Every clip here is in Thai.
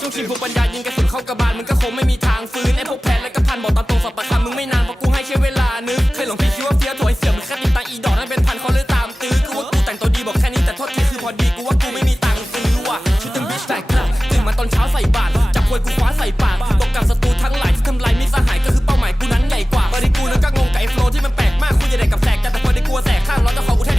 ช่วงชิงพวกปัญญายิงกระสุนเข้ากระบาลมึงก็คงไม่มีทางฟื้นไอ้พวกแพนและก็พันบอกตามตรงสอบปะคำมึงไม่นานเพราะกูให้ใช้เวลานึกเคยหลงพี่คิดว่าเฟี้ยวถอยเสียมึงแค่ติดตาอีดอกนั่นเป็นพันเขาเลยตามตื้อกูว่ากูแต่งตัวดีบอกแค่นี้แต่โทษทีคือพอดีกูว่ากูไม่มีตังค์ซื้อว่ะชุดตึงบิชแตกตื่นมาตอนเช้าใส่บาตรจับควยกูคว้าใส่ปากตกกับศัตรูทั้งหลาย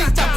got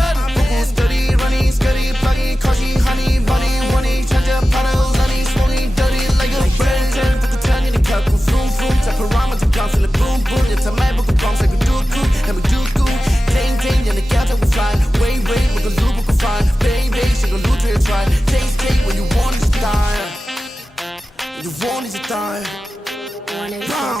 boom.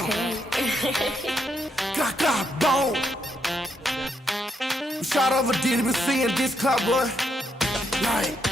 Glock, glock, boom. Shot over DMC seeing this club, boy. Like.